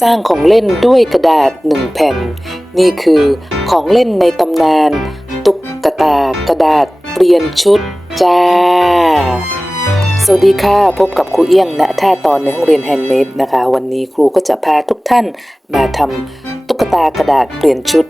สร้างของเล่นด้วยกระดาษหนึ่งแผ่น นี่คือของเล่นในตำนาน ตุ๊กตากระดาษเปลี่ยนชุดจ้า สวัสดีค่ะพบกับครูเอี้ยงณท่าตอนในห้องเรียนแฮนด์เมดนะคะ วันนี้ครูก็จะพาทุกท่านมาทำตุ๊กตากระดาษเปลี่ยนชุด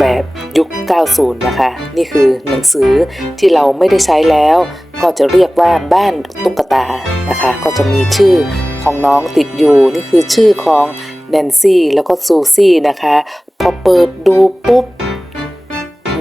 แบบยุค 90 นะคะ นี่คือหนังสือที่เราไม่ได้ใช้แล้ว ก็จะเรียกว่าบ้านตุ๊กตานะคะ ก็จะมีชื่อของน้องติดอยู่ นี่คือชื่อของ แนนซี่แล้วก็ซูซี่นะคะ พอเปิดดูปุ๊บ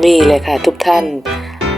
นี่เลยค่ะทุกท่าน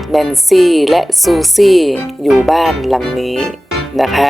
แนนซี่และซูซี่อยู่บ้านหลังนี้นะคะ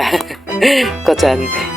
ก็จะ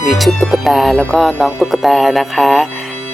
มีชุดตุ๊กตาแล้วก็น้องตุ๊กตานะคะ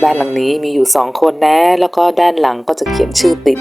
บ้านหลังนี้มีอยู่สองคนนะ แล้วก็ด้านหลังก็จะเขียนชื่อติด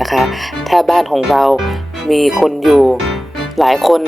นะคะ ถ้าบ้านของเรามีคนอยู่หลายคน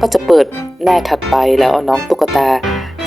ก็จะเปิดหน้าถัดไปแล้วเอาน้องตุ๊กตา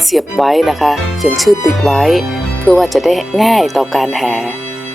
เสียบไว้นะคะ เขียนชื่อติดไว้ เพื่อว่าจะได้ง่ายต่อการหา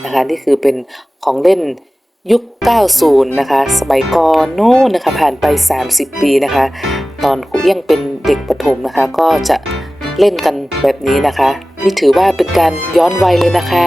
นะคะ นี่คือเป็นของเล่นยุค 90 นะคะ สมัยก่อนนู้นนะคะ ผ่านไป 30 ปีนะคะ ตอนครูเอี้ยงเป็นเด็กประถมนะคะ ก็จะเล่นกันแบบนี้นะคะ นี่ถือว่าเป็นการย้อนวัยเลยนะคะ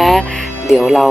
เดี๋ยวเรา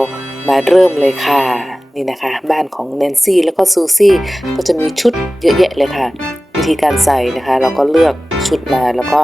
มาเริ่มเลยค่ะ นี่นะคะ บ้านของแนนซี่แล้วก็ซูซี่ก็จะมีชุดเยอะแยะเลยค่ะ วิธีการใส่นะคะ เราก็เลือกชุดมาแล้วก็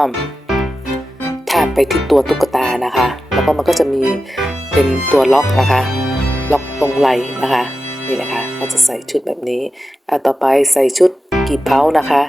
บไปที่ตัวตุ๊กตานะคะ แล้วก็มันก็จะมีเป็นตัวล็อกนะคะ ล็อกตรงไหล่นะคะนี่แหละค่ะเราจะใส่ชุดแบบนี้อะต่อไปใส่ชุดกีบเผานะคะ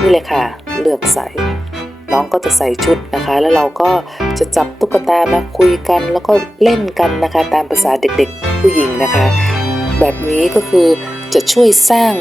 นี่เลยค่ะ เลือกใส่ น้องก็จะใส่ชุดนะคะ แล้วเราก็จะจับตุ๊กตามาคุยกัน แล้วก็เล่นกันนะคะ ตามภาษาเด็กๆ ผู้หญิงนะคะ แบบนี้ก็คือจะช่วยสร้าง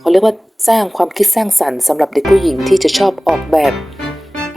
เขาเรียกว่าสร้างความคิดสร้างสรรค์สำหรับเด็กผู้หญิงที่จะชอบออกแบบ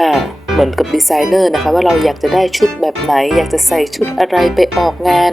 อ่า เหมือนกับดีไซเนอร์นะคะว่าเราอยากจะได้ชุดแบบไหน อยากจะใส่ชุดอะไรไปออกงาน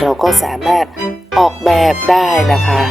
เราก็สามารถออกแบบได้นะคะ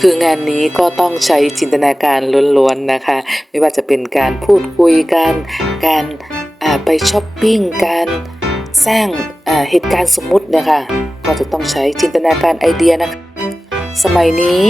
คืองานนี้ก็ต้องใช้จินตนาการล้วนๆนะคะ ไม่ว่าจะเป็นการพูดคุยกันการไปช้อปปิ้งการสร้างเหตุการณ์สมมุตินะคะก็จะต้องใช้จินตนาการไอเดียนะคะ สมัยนี้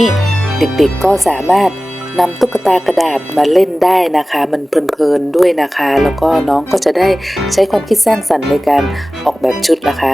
เด็กๆก็สามารถ นำตุ๊กตากระดาษมาเล่นได้นะคะ มันเพลินๆด้วยนะคะ แล้วก็น้องก็จะได้ใช้ความคิดสร้างสรรค์ในการออกแบบชุดนะคะ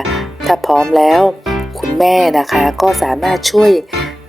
ถ้าพร้อมแล้วคุณแม่นะคะก็สามารถช่วย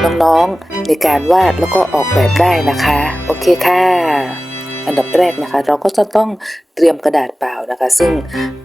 น้องๆในการวาดแล้วก็ออกแบบได้นะคะ โอเคค่ะ อันดับแรกนะคะ เราก็จะต้องเตรียมกระดาษเปล่านะคะ ซึ่ง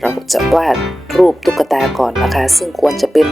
เราจะวาดรูปตุ๊กตาก่อนนะคะ ซึ่งควรจะเป็น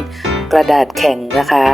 กระดาษแข็งนะคะ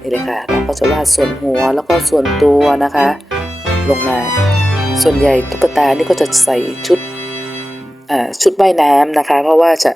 นี่เลยค่ะเราก็จะวาดส่วนหัวแล้วก็ส่วนตัวนะคะ ลงมา ส่วนใหญ่ตุ๊กตานี่ก็จะใส่ชุดอ่าชุดว่ายน้ำนะคะ เพราะว่าจะ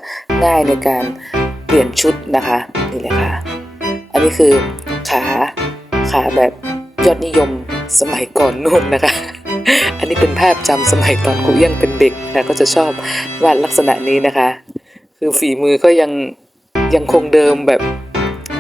ง่ายในการเปลี่ยนชุดนะคะนี่เลยค่ะ อันนี้คือขาขาแบบยอดนิยมสมัยก่อนนู่นนะคะ อันนี้เป็นภาพจำสมัยตอนครูเอียงเป็นเด็กนะก็จะชอบวาดลักษณะนี้นะคะ คือฝีมือก็ยังยังคงเดิมแบบ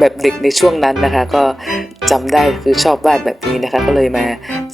แบบเด็กในช่วงนั้นนะคะ ก็จำได้คือชอบวาดแบบนี้นะคะ ก็เลยมา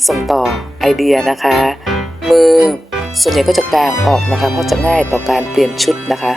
ส่งต่อไอเดียนะคะ มือส่วนใหญ่ก็จะกางออกนะคะ เพราะจะง่ายต่อการเปลี่ยนชุดนะคะ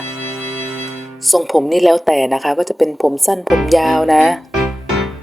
ทรงผมนี่แล้วแต่นะคะ ว่าจะเป็นผมสั้นผมยาวนะ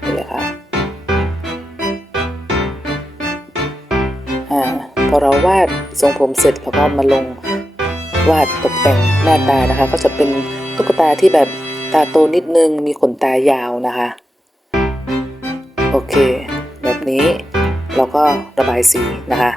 นี่เลยค่ะอ่าพอเราวาดทรงผมเสร็จเราก็มาลงวาดตกแต่งหน้าตานะคะ ก็จะเป็นตุ๊กตาที่แบบ ตาโตนิดนึง มีขนตายาวนะคะ โอเค แบบนี้เราก็ระบายสีนะคะ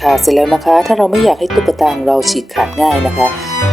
ค่ะเสร็จแล้วนะคะ ถ้าเราไม่อยากให้ตุ๊กตาของเราฉีกขาดง่ายนะคะ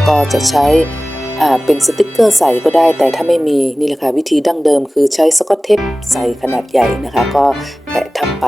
ก็จะใช้อ่าเป็นสติกเกอร์ใส่ก็ได้ แต่ถ้าไม่มีนี่แหละค่ะวิธีดั้งเดิม คือใช้สกอตเทปใส่ขนาดใหญ่นะคะ ก็แปะทับไป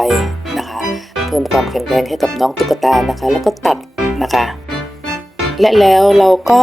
นะคะ เพิ่มความแข็งแรงให้กับน้องตุ๊กตานะคะ แล้วก็ตัดนะคะ และแล้วเราก็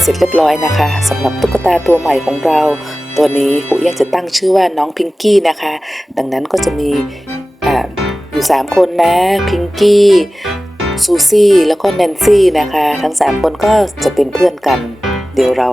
เสร็จเรียบร้อยนะคะสำหรับตุ๊กตาตัวใหม่ของเรา ตัวนี้ครูเอี้ยงจะตั้งชื่อว่าน้องพิงกี้นะคะ ดังนั้นก็จะมีออยู่ 3 คนนะพิงกี้ซูซี่แล้วก็แนนซี่นะคะ ทั้ง 3 คนก็จะเป็นเพื่อนกัน เดี๋ยวเรา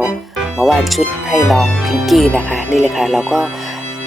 มาวาดชุดให้น้องพิงกี้นะคะ นี่เลยค่ะ เราก็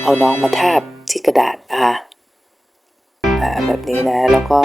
เอาน้องมาทาบที่กระดาษนะคะ แบบนี้นะ แล้วก็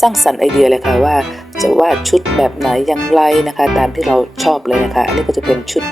สร้างสรรค์ไอเดียเลยค่ะว่าจะวาดชุดแบบไหนอย่างไรนะคะ ตามที่เราชอบเลยนะคะ อันนี้ก็จะเป็นชุด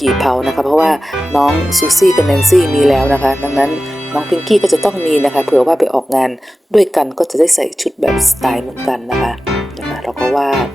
กี่เผานะคะ เพราะว่าน้องซูซี่กับแนนซี่มีแล้วนะคะ ดังนั้นน้องพิงกี้ก็จะต้องมีนะคะ เผื่อว่าไปออกงานด้วยกันก็จะได้ใส่ชุดแบบสไตล์เหมือนกันนะคะนะคะเราก็วาด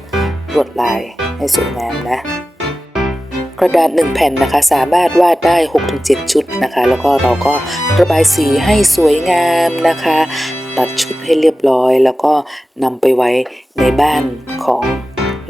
ลวดลายให้สวยงามนะกระดาษหนึ่งแผ่นนะคะสามารถวาดได้ 6-7 ชุดนะคะ แล้วก็เราก็ระบายสีให้สวยงามนะคะ ตัดชุดให้เรียบร้อย แล้วก็นำไปไว้ในบ้านของ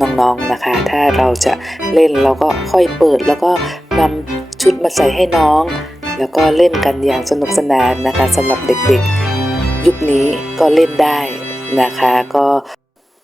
น้องๆนะคะ ถ้าเราจะเล่นเราก็ค่อยเปิด แล้วก็นำชุดมาใส่ให้น้อง แล้วก็เล่นกันอย่างสนุกสนานนะคะสำหรับเด็กๆ ยุคนี้ก็เล่นได้นะคะก็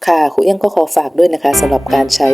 ค่ะครูเอี้ยงก็ขอฝากด้วยนะคะสำหรับการใช้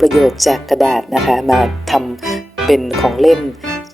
ประโยชน์จากกระดาษนะคะ มาทำเป็นของเล่น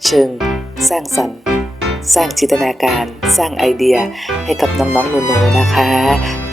เชิงสร้างสรรค์ สร้างจินตนาการ สร้างไอเดียให้กับน้องๆหนูๆนะคะ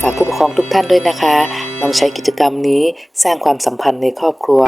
ฝากผู้ปกครองทุกท่านด้วยนะคะลองใช้กิจกรรมนี้สร้างความสัมพันธ์ในครอบครัว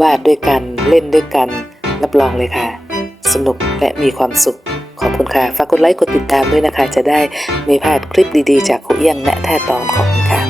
วาดด้วยกันเล่นด้วยกัน รับรองเลยค่ะ สนุกและมีความสุข ขอบคุณค่ะ ฝากกดไลค์กดติดตามด้วยนะคะ จะได้ไม่พลาดคลิปดีๆ จากครูเอี้ยงณท่าตอนขอบคุณค่ะ